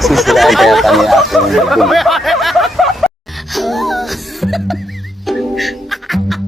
Sisiraan kaya kami ate.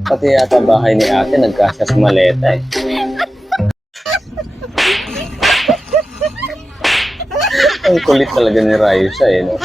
Pati yata bahay ni ate nagkasya sa maleta eh. Ang kulit talaga ni Rayusa eh. No?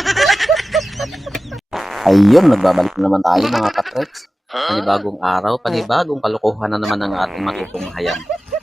Ayun, nagbabalik na naman tayo mga katreks. Panibagong araw, panibagong kalokohan na naman ang ating matutunghayan.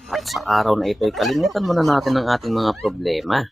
At sa araw na ito, ay kalimutan muna natin ang ating mga problema.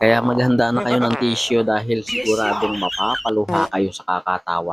Kaya maghanda na kayo ng tissue dahil siguradong mapapaluha kayo sa kakatawa.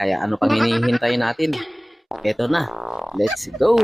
Kaya ano pang hinihintay natin? Eto na, let's go!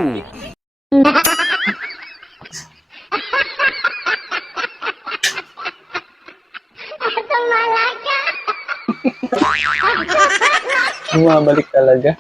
Bumabalik talaga.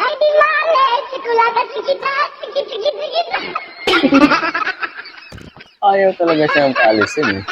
Ayaw talaga siyang paalisin eh.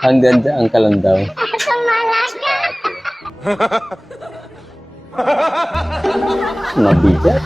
Hanggang dyan ka lang daw. Mabigat.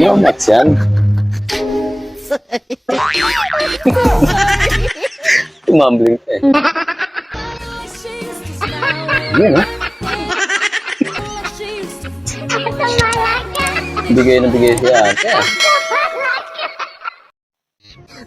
Yung mats yan. Tumambling ka eh. Yan ah. Bigay na bigay siya ate ah.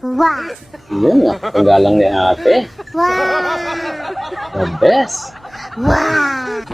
Wow! Yun. Paggalang ni ate. Wow! The best. Wow!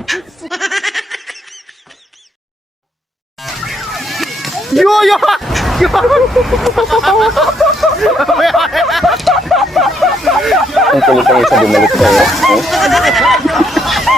Ang kulit ang isa bumalik eh.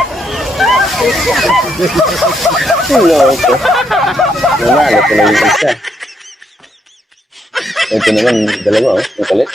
Loko. Nanalo ko na yung isa. Ito naman, dalawa oh. Ang kulit.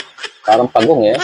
Parang pagong eh.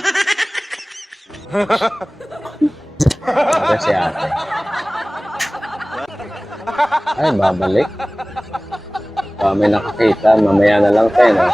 Para si ate. Ay, babalik. Baka may nakakita, mamaya na lang tayo, no?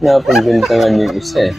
Napagbintangan yung isa eh.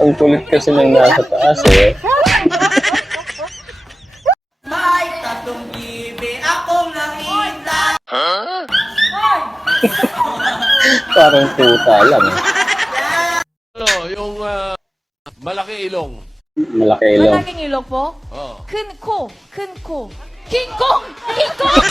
Ang kulit kasi ng nasa taas eh. May tatlong bibi akong nakita. Parang tuta lang eh. Ano, yung ah, malaki ilong. Malaki ilong. malaking ilong po, Oh. 큰 코, 큰 코, king kong, king kong,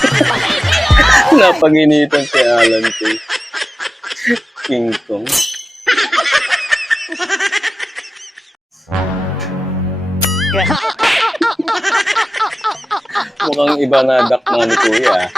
Napanginitan si Alan K. King Kong. Mukhang iba na dak mga ni Kuya.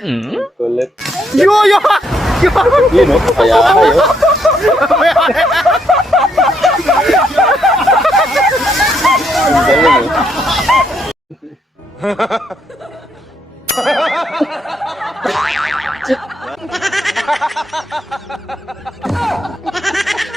Hmm? Kulit. Yo, yo! Yun o, kaya kayo. Ang galing eh.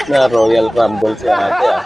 Na Royal Rumble si ate ah.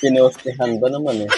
Pinostihan ba naman eh?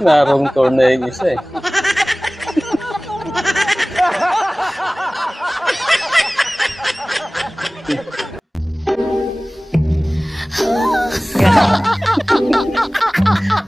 Narong tour na yung isa eh.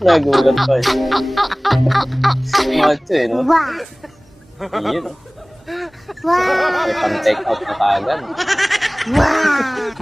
Nagulat pa eh. Macho eh, no? Wow! Yun. Wow! May pang-take out na kagad. Wow!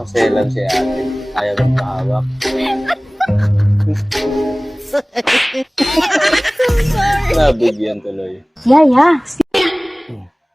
Maselan si ate. Ayaw ng pahawak. Nabigyan tuloy. Yaya.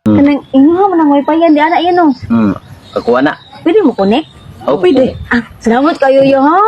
Kanang inyo mo nang wifi yan di ana yan oh. Hmm. Kakuha na. Pwede mo connect? Oh, pwede. Ah, salamat kayo yo ha.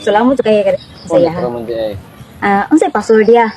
Salamat kayo kay saya ha. Ah, unsay password ya?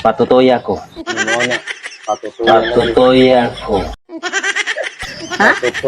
Patutoya ko. Ano. Patutoya ko. Ko.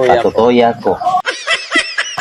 Patutoya ko.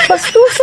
Bastos.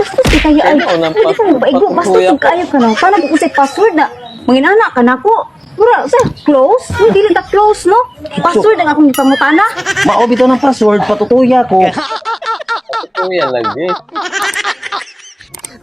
Bastos di kayo ay. Ano, nang Hindi ka magpaigo. Bastos patutuya di kayo ka na. Paano kung unsay password na? Manginana ka na ko. Mura, sa close? Uy, dili ta close, no? Password ang akong pangutana. Mao bitaw ng password, patutoya ko. Patutuyan lagi.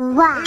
Wow.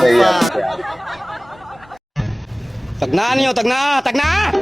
Kaya siya. Tagna niyo, tagna, tagna!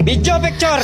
Video picture!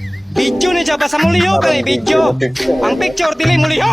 Video ni Jaba sa muliho kay video. Ang picture dili muliho.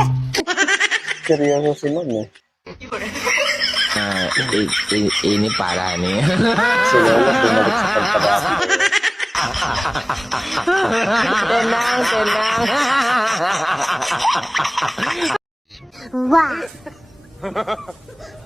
Seryoso si Ma'am eh. ini parah nih. Si Lola bumalik sa pagkabata. tenang, tenang. Wow.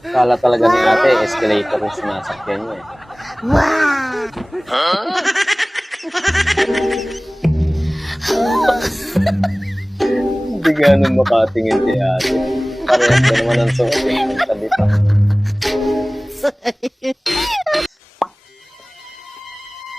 Kala talaga ni ate, escalator yung sinasakyan niya eh. Wow. Hindi ganun makatingin si ate. Parehas ka naman ang. Ang tabi pa.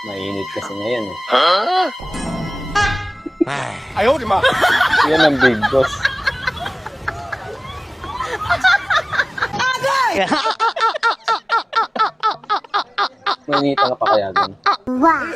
Mainit kasi ngayon eh. Ayaw, di ma. Yan ang big boss. Mainita ka pa kaya dun? Wow.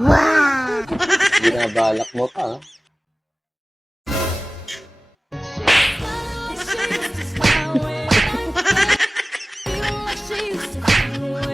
Wow. Binabalak mo pa ha?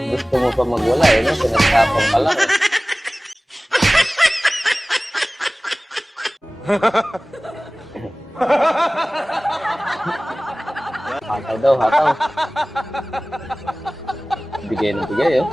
Gusto mo pa magwala eh, no? Pinagtapon ka lang eh. hataw daw, hataw. Bigay ng bigay, oh.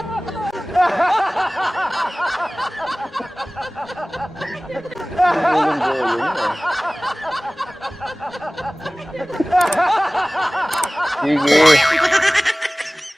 Gulong-gulong mo, eh. Sige.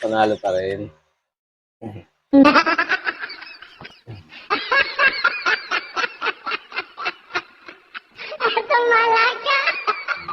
Panalo pa rin.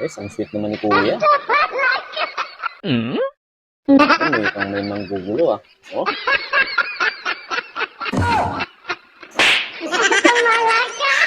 Guys, ang sweet naman ni Kuya. Hmm? May kang may manggugulo ah. Oh?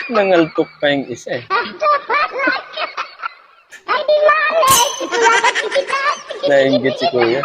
Nangaltok pa yung isa eh. Nainggit si Kuya.